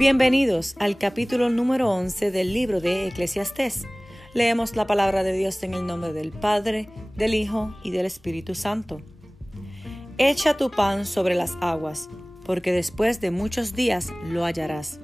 Bienvenidos al capítulo número 11 del libro de Eclesiastés. Leemos la palabra de Dios en el nombre del Padre, del Hijo y del Espíritu Santo. Echa tu pan sobre las aguas, porque después de muchos días lo hallarás.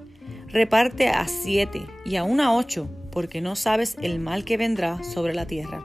Reparte a siete y aún a ocho, porque no sabes el mal que vendrá sobre la tierra.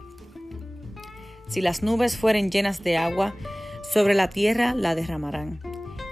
Si las nubes fueren llenas de agua, sobre la tierra la derramarán.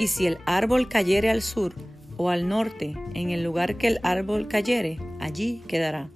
Y si el árbol cayere al sur, o al norte, en el lugar que el árbol cayere, allí quedará.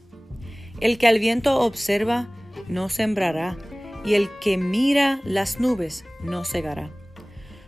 El que al viento observa, no sembrará, y el que mira las nubes, no cegará.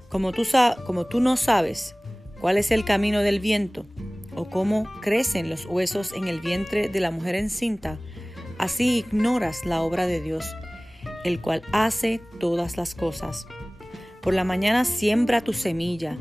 Como tú, como tú no sabes cuál es el camino del viento, o cómo crecen los huesos en el vientre de la mujer encinta, así ignoras la obra de Dios, el cual hace todas las cosas. Por la mañana siembra tu semilla,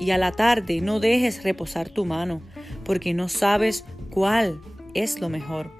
y a la tarde no dejes reposar tu mano, porque no sabes cuál es lo mejor.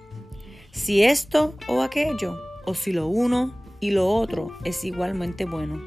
Si esto o aquello, o si lo uno y lo otro es igualmente bueno.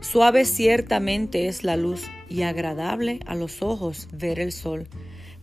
Suave ciertamente es la luz y agradable a los ojos ver el sol.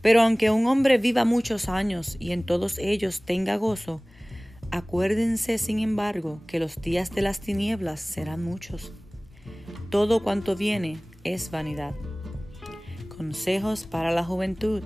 Pero aunque un hombre viva muchos años y en todos ellos tenga gozo, acuérdense sin embargo que los días de las tinieblas serán muchos. Todo cuanto viene es vanidad. Consejos para la juventud.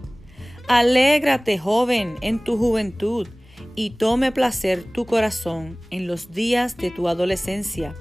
Alégrate, joven, en tu juventud, y tome placer tu corazón en los días de tu adolescencia,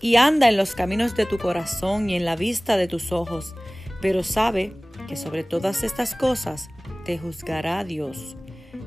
y anda en los caminos de tu corazón y en la vista de tus ojos, pero sabe que sobre todas estas cosas te juzgará Dios.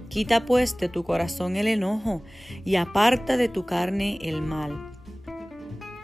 Quita pues de tu corazón el enojo y aparta de tu carne el mal,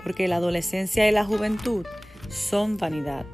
porque la adolescencia y la juventud son vanidad.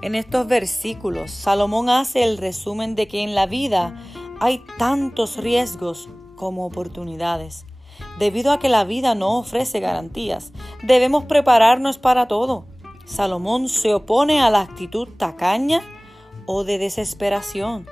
En estos versículos, Salomón hace el resumen de que en la vida hay tantos riesgos como oportunidades. Debido a que la vida no ofrece garantías, debemos prepararnos para todo. Salomón se opone a la actitud tacaña o de desesperación.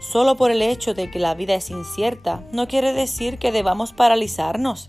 Solo por el hecho de que la vida es incierta no quiere decir que debamos paralizarnos.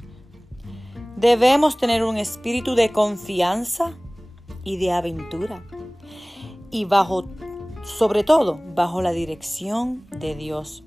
Debemos tener un espíritu de confianza y de aventura. Y bajo, sobre todo, bajo la dirección de Dios.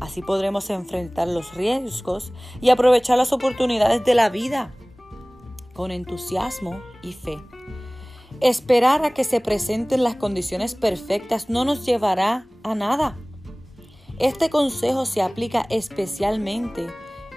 Así podremos enfrentar los riesgos y aprovechar las oportunidades de la vida con entusiasmo y fe. Esperar a que se presenten las condiciones perfectas no nos llevará a nada. Este consejo se aplica especialmente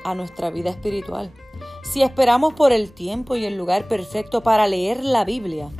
a nuestra vida espiritual. Si esperamos por el tiempo y el lugar perfecto para leer la Biblia,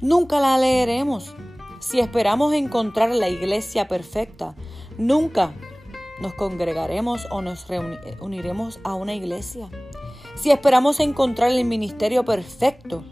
nunca la leeremos. Si esperamos encontrar la iglesia perfecta, nunca nos congregaremos o nos uniremos a una iglesia. Si esperamos encontrar el ministerio perfecto,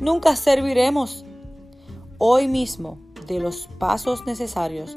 nunca serviremos. Hoy mismo, de los pasos necesarios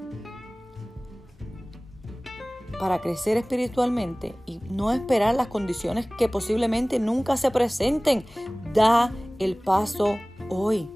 para crecer espiritualmente y no esperar las condiciones que posiblemente nunca se presenten. Da el paso hoy.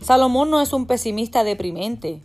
Salomón no es un pesimista deprimente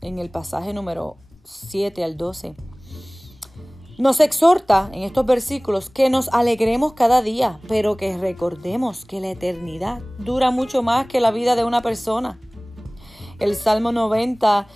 en el pasaje número 7 al 12. Nos exhorta en estos versículos que nos alegremos cada día, pero que recordemos que la eternidad dura mucho más que la vida de una persona. El Salmo 90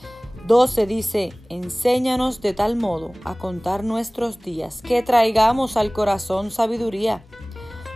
12 dice, enséñanos de tal modo a contar nuestros días que traigamos al corazón sabiduría.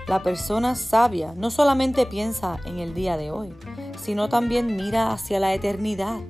La persona sabia no solamente piensa en el día de hoy, sino también mira hacia la eternidad.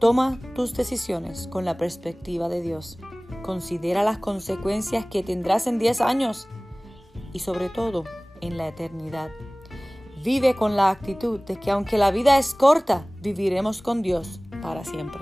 Toma tus decisiones con la perspectiva de Dios. Considera las consecuencias que tendrás en 10 años y sobre todo en la eternidad. Vive con la actitud de que aunque la vida es corta, viviremos con Dios para siempre.